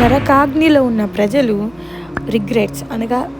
నరకాగ్నిలో ఉన్న ప్రజలు రిగ్రెట్స్ అనగా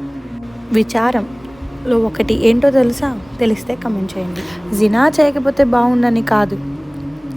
విచారంలో ఒకటి ఏంటో తెలుసా? తెలిస్తే కమెంట్ చేయండి. జినా చేయకపోతే బాగుండని కాదు.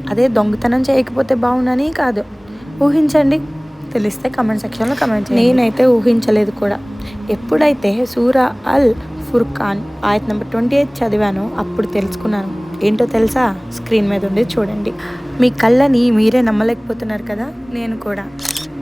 అదే దొంగతనం చేయకపోతే బాగుండని కాదు. ఊహించండి. తెలిస్తే కమెంట్ సెక్షన్లో కమెంట్ చేయండి. నేనైతే ఊహించలేదు కూడా. ఎప్పుడైతే సూరా అల్ ఫుర్ఖాన్ ఆయత్ నెంబర్ ట్వంటీ ఎయిట్ చదివాను అప్పుడు తెలుసుకున్నాను. ఏంటో తెలుసా? స్క్రీన్ మీద ఉండి చూడండి. మీ కళ్ళని మీరే నమ్మలేకపోతున్నారు కదా? నేను కూడా.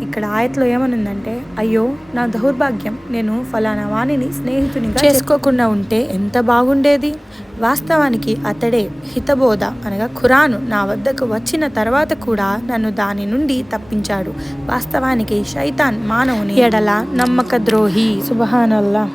ఇక్కడ ఆయతలో ఏమనుందంటే అయ్యో నా దౌర్భాగ్యం. నేను ఫలానా వాణిని స్నేహితునిగా చేసుకోకుండా ఉంటే ఎంత బాగుండేది? వాస్తవానికి అతడే హితబోధ అనగా ఖురాను నా వద్దకు వచ్చిన తర్వాత కూడా నన్ను దాని నుండి తప్పించాడు. వాస్తవానికి శైతాన్ మానవుని ఎడల నమ్మక ద్రోహి సుబహానల్లా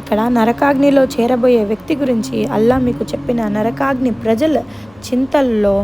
ఇక్కడ నరకాగ్నిలో చేరబోయే వ్యక్తి గురించి అల్లా మీకు చెప్పిన నరకాగ్ని ప్రజల చింతల్లో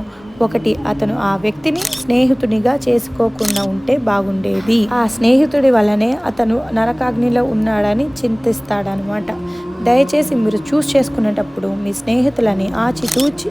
ఒకటి. అతను ఆ వ్యక్తిని స్నేహితునిగా చేసుకోకుండా ఉంటే బాగుండేది. ఆ స్నేహితుడి వల్లనే అతను నరకాగ్నిలో ఉన్నాడని చింతిస్తాడనమాట దయచేసి మీరు చూస్ చేసుకునేటప్పుడు మీ స్నేహితులని ఆచితూచి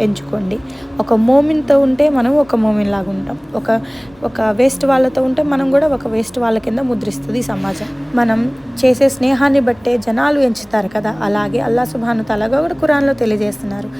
ఎంచుకోండి. ఒక మోమిన్తో ఉంటే మనం ఒక మోమిన్ లాగా ఉంటాం. ఒక ఒక వేస్ట్ వాళ్ళతో ఉంటే మనం కూడా ఒక వేస్ట్ వాళ్ళ కింద ముద్రిస్తుంది సమాజం. మనం చేసే స్నేహాన్ని బట్టే జనాలు ఎంచుతారు కదా. అలాగే అల్లా సుభాను తలగా కూడా కురాన్లో తెలియజేస్తున్నారు.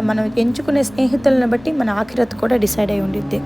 మనం ఎంచుకునే స్నేహితులను బట్టి మన ఆఖిరత్ కూడా డిసైడ్ అయి ఉండిద్ది.